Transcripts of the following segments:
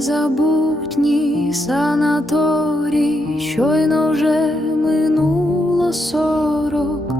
Незабутній санаторій, щойно вже минуло сорок,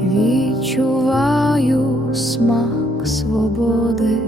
відчуваю смак свободи.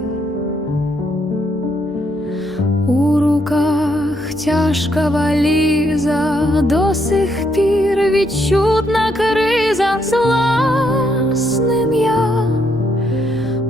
У руках тяжка валіза, до сих пір відчутна криза з власним я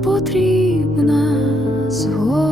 потрібна згода.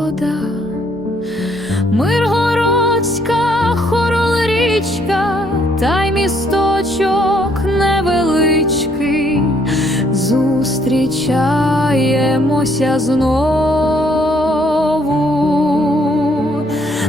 Зустрічаємося знову,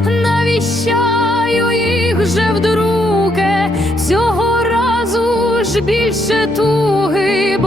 навіщаю їх вже вдруге, цього разу ж більше туги,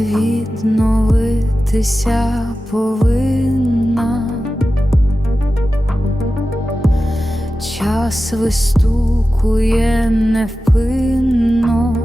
Відновитися повинна. Час вистукує невпинно,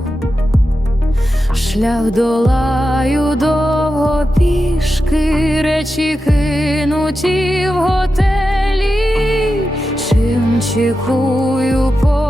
шлях долаю довго пішки, речі кинуті в готелі, чим чекую по